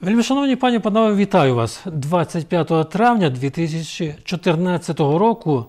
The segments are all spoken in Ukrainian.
Вельмишановні пані панове, вітаю вас. 25 травня 2014 року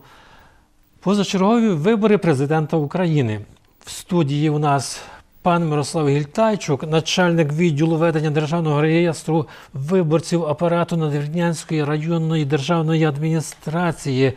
позачергові вибори президента України. В студії у нас пан Мирослав Гільтайчук, начальник відділу ведення державного реєстру виборців апарату Надвірнянської районної державної адміністрації.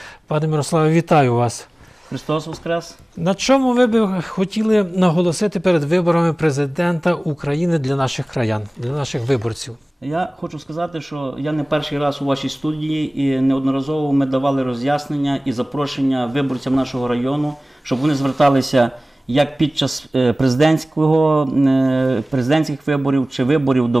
Пане Мирославе, вітаю вас. Христос Воскрес! На чому ви би хотіли наголосити перед виборами президента України для наших краян, для наших виборців? Я хочу сказати, що я не перший раз у вашій студії і неодноразово ми давали роз'яснення і запрошення виборцям нашого району, щоб вони зверталися як під час е, президентського, е, президентських виборів, чи виборів до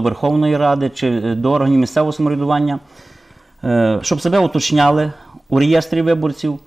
Верховної Ради, чи е, до органів місцевого самоврядування, щоб себе уточняли у реєстрі виборців.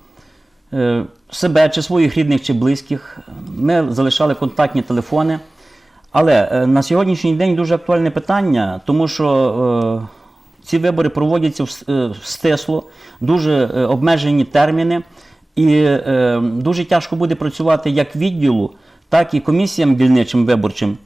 Е, Себе чи своїх рідних чи близьких. Ми залишали контактні телефони. Але е, на сьогоднішній день дуже актуальне питання, тому що е, ці вибори проводяться в, стисло, дуже обмежені терміни, і дуже тяжко буде працювати як відділу, так і комісіям дільничим виборчим,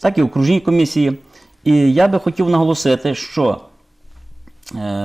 так і окружній комісії. І я би хотів наголосити, що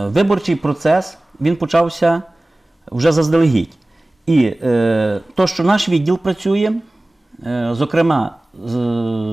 виборчий процес він почався вже заздалегідь. І е, то, що наш відділ працює, е, зокрема з,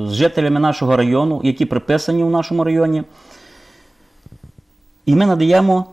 з жителями нашого району, які приписані в нашому районі, і ми надаємо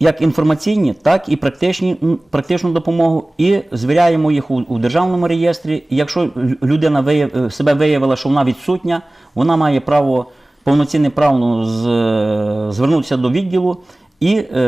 як інформаційні, так і практичні, практичну допомогу, і звіряємо їх у, у державному реєстрі. І якщо людина вияв, е, себе виявила, що вона відсутня, вона має право, повноцінне право з, е, звернутися до відділу і е,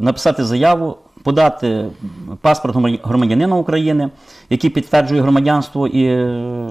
написати заяву, подати паспорт громадянина України, який підтверджує громадянство і е,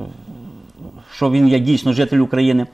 що він є дійсно житель України,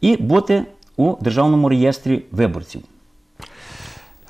і бути у державному реєстрі виборців.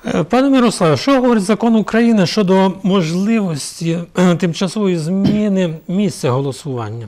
Е, Пане Мирославе, що говорить закон України щодо можливості тимчасової зміни місця голосування?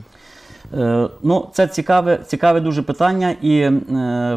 Е, Ну, це цікаве, цікаве дуже питання, і е,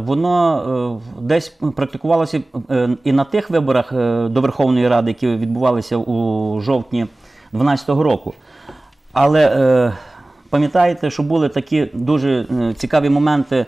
воно е, десь практикувалося і на тих виборах до Верховної Ради, які відбувалися у жовтні 2012 року. Але пам'ятаєте, що були такі дуже цікаві моменти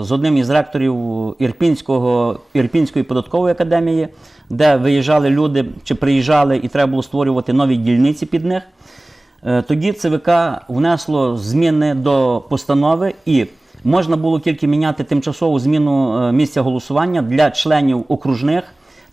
з одним із ректорів Ірпінського, Ірпінської податкової академії, де виїжджали люди чи приїжджали, і треба було створювати нові дільниці під них. Е, Тоді ЦВК внесло зміни до постанови, і можна було тільки міняти тимчасову зміну е, місця голосування для членів окружних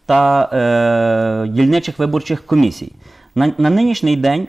та е, дільничих виборчих комісій. На, на нинішній день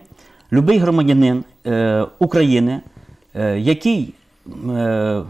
будь-який громадянин е, України, е, який е,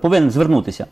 повинен звернутися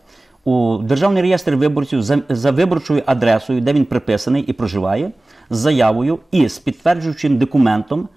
у Державний реєстр виборців за, за виборчою адресою, де він приписаний і проживає, з заявою і з підтверджуючим документом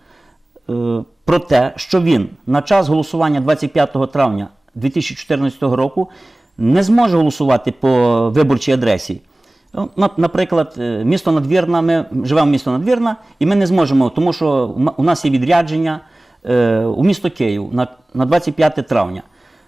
е, про те, що він на час голосування 25 травня 2014 року не зможе голосувати по виборчій адресі. Ну, Наприклад, е, місто Надвірна, ми живемо в місто Надвірна, і ми не зможемо, тому що у нас є відрядження е, у місто Київ на, на 25 травня.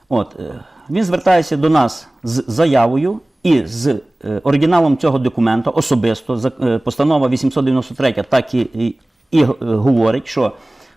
От, е, він звертається до нас з заявою і з е, оригіналом цього документа особисто. е, Постанова 893 так і, і, і е, говорить, що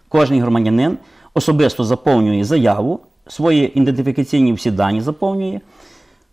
кожен громадянин особисто заповнює заяву, свої ідентифікаційні всі дані заповнює,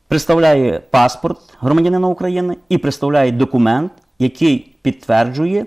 представляє паспорт громадянина України і представляє документ, який підтверджує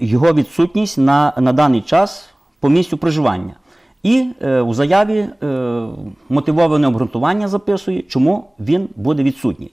його відсутність на, на даний час по місцю проживання. І е, у заяві е, мотивоване обґрунтування записує, чому він буде відсутній.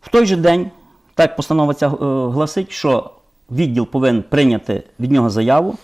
В той же день, так постанова ця е, гласить, що відділ повинен прийняти від нього заяву.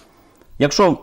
Якщо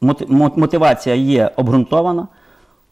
моти- мотивація є обґрунтована,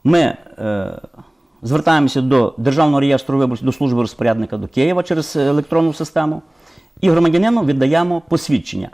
ми е, звертаємося до Державного реєстру виборців, до служби розпорядника до Києва через електронну систему і громадянину віддаємо посвідчення.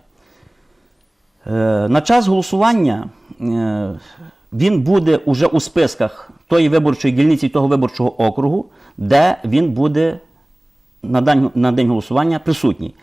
Е, На час голосування він буде уже у списках тої виборчої дільниці, того виборчого округу, де він буде на день, на день голосування присутній.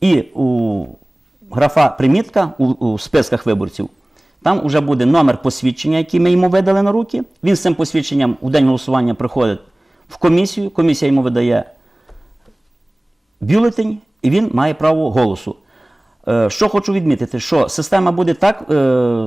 І у графа примітка у, у списках виборців, там вже буде номер посвідчення, який ми йому видали на руки. Він з цим посвідченням у день голосування приходить в комісію, комісія йому видає бюлетень, і він має право голосу. Е, Що хочу відмітити, що система буде так е,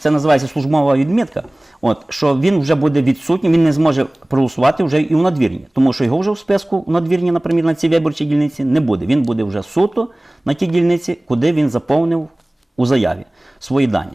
це називається службова відмітка, от, що він вже буде відсутній, він не зможе проголосувати вже і у надвірні, тому що його вже в списку у надвірні, наприклад, на цій виборчій дільниці не буде. Він буде вже суто на тій дільниці, куди він заповнив у заяві свої дані.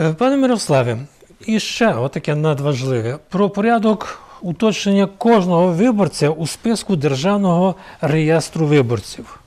Е, Пане Мирославе, і ще отаке надважливе про порядок уточнення кожного виборця у списку Державного реєстру виборців.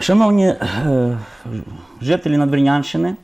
Шановні е, жителі Надвірнянщини, е,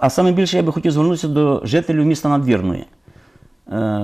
а саме більше я би хотів звернутися до жителів міста Надвірної. Е,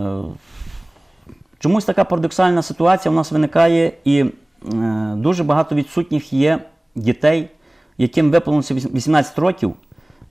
чомусь така парадоксальна ситуація у нас виникає, і дуже багато відсутніх є дітей, яким виповнилося 18 років,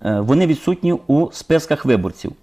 вони відсутні у списках виборців.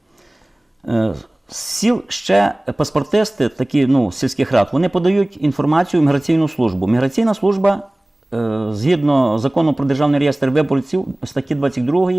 Сіл ще паспортисти, такі ну, сільських рад, вони подають інформацію в міграційну службу. Міграційна служба, е, згідно закону про державний реєстр виборців, статті 22,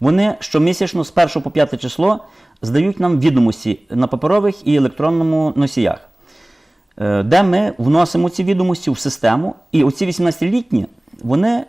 вони щомісячно з 1 по 5 число здають нам відомості на паперових і електронному носіях, е, де ми вносимо ці відомості в систему. І оці 18-літні, вони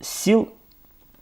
з сіл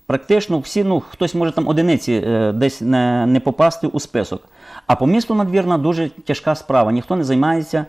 практично всі, ну хтось може там одиниці е, десь не, не попасти у список. А по місту надвірна дуже тяжка справа. Ніхто не займається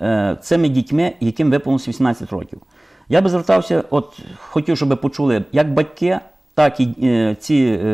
е, цими дітьми, яким виповнилось 18 років. Я би звертався, от хотів, щоб почули як батьки, так і е, ці е,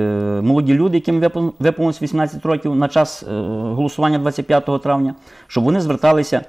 молоді люди, яким випов- виповнилось 18 років на час е, голосування 25 травня, щоб вони зверталися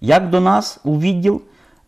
як до нас у відділ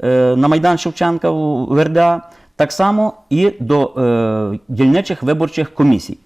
е, на Майдан Шевченка в РДА, так само і до е, дільничих виборчих комісій.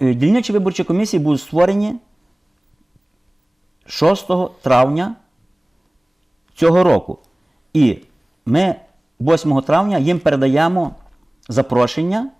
Е, Дільничі виборчі комісії будуть створені 6 травня цього року. І ми 8 травня їм передаємо запрошення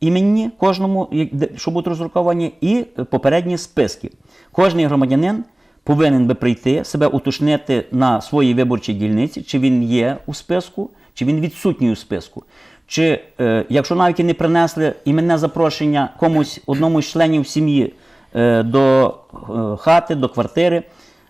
імені кожному, що будуть роздруковані, і попередні списки. Кожний громадянин повинен би прийти, себе уточнити на своїй виборчій дільниці, чи він є у списку, чи він відсутній у списку. Чи е, якщо навіть і не принесли іменне запрошення комусь одному з членів сім'ї е, до е, хати, до квартири,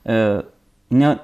е, не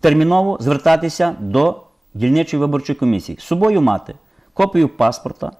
терміново звертатися до дільничої виборчої комісії. З собою мати копію паспорта,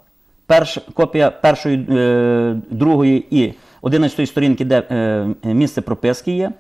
перш, копія першої, е, другої і 11 сторінки, де е, місце прописки є,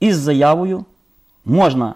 із заявою можна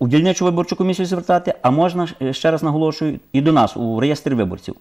у дільничу виборчу комісію звертати, а можна, е, ще раз наголошую, і до нас у реєстрі виборців.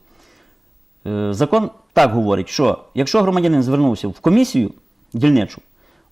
Е, Закон так говорить, що якщо громадянин звернувся в комісію дільничу,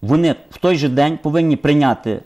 вони в той же день повинні прийняти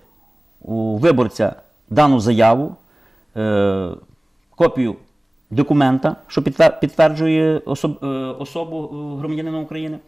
у виборця дану заяву, е, копію документа, що підтверджує особу громадянина України,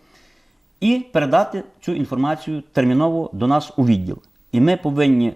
і передати цю інформацію терміново до нас у відділ. І ми повинні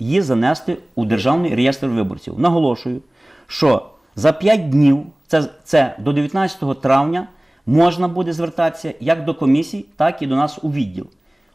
її занести у Державний реєстр виборців. Наголошую, що за 5 днів, це, це до 19 травня, можна буде звертатися як до комісій, так і до нас у відділ.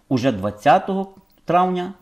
Уже 20 травня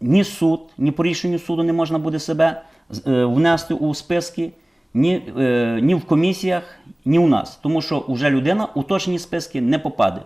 ні суд, ні по рішенню суду не можна буде себе е, внести у списки, ні, е, ні в комісіях, ні у нас. Тому що вже людина у точні списки не попаде.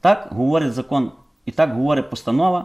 Так говорить закон і так говорить постанова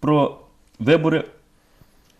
про вибори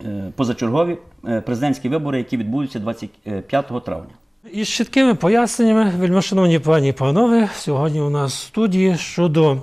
е, позачергові е, президентські вибори, які відбудуться 25 травня. Із чіткими поясненнями, вельмишановні пані і панове, сьогодні у нас в студії щодо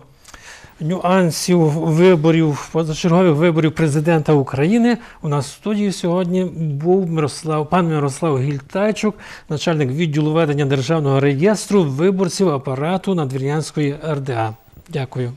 нюансів виборів, позачергових виборів президента України. У нас в студії сьогодні був Мирослав, пан Мирослав Гільтайчук, начальник відділу ведення державного реєстру виборців апарату Надвірнянської РДА. Дякую.